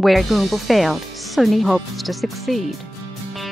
Where Google failed, Sony hopes to succeed.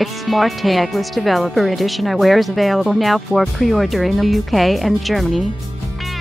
Its SmartEyeglass Developer Edition Aware is available now for pre-order in the UK and Germany.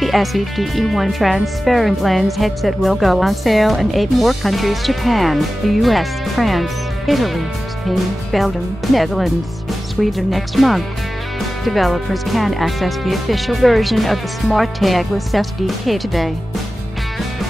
The SED-E1 transparent lens headset will go on sale in eight more countries Japan, the US, France, Italy, Spain, Belgium, Netherlands, Sweden next month. Developers can access the official version of the SmartEyeglass SDK today.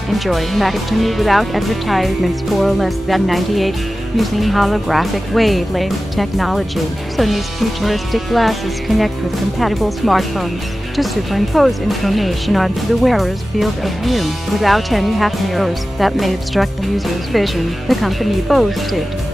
Enjoy Mac2Me without advertisements for less than 98 using holographic wavelength technology. Sony's futuristic glasses connect with compatible smartphones to superimpose information onto the wearer's field of view without any half mirrors that may obstruct the user's vision, the company boasted.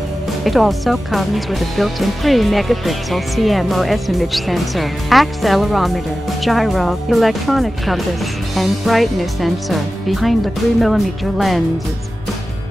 It also comes with a built-in 3-megapixel CMOS image sensor, accelerometer, gyro, electronic compass, and brightness sensor behind the 3mm lenses.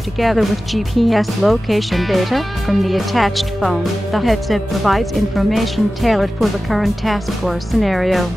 Together with GPS location data from the attached phone, the headset provides information tailored for the current task or scenario.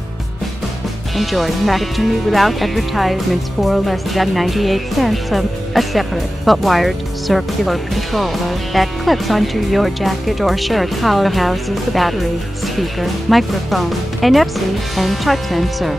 Enjoy Mac2Me without advertisements for less than 98 cents a, a separate but wired circular controller that clips onto your jacket or shirt collar houses the battery, speaker, microphone, NFC, and touch sensor.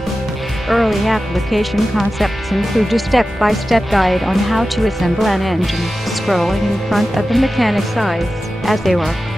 Early application concepts include a step-by-step -step guide on how to assemble an engine, scrolling in front of the mechanic's eyes as they work.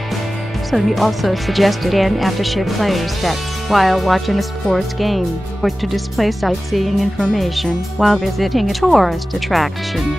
Sony also suggested an to show players stats while watching a sports game, or to display sightseeing information while visiting a tourist attraction.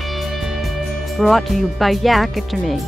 Brought to you by Yakutami.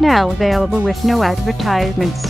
Now available with no advertisements.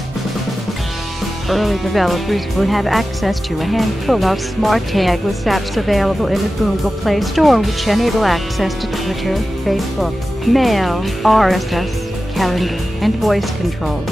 Early developers will have access to a handful of SmartEyeglass apps available in the Google Play Store which enable access to Twitter, Facebook, Mail, RSS, Calendar, and voice control.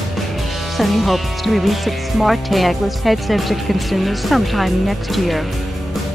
Sony hopes to release its SmartEyeglass headset to consumers sometime next year.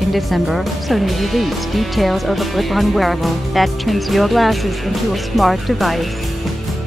In December, Sony released details of a clip-on wearable that turns your glasses into a smart device.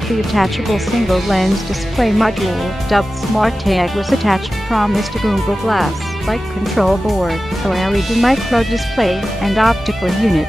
The attachable single-lens display module, dubbed SmartEyeglass attached promised a Google Glass like control board, a LED micro display, and optical unit.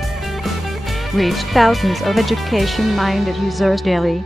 Reached thousands of education-minded users daily.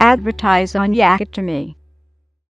Advertise on Yakutami.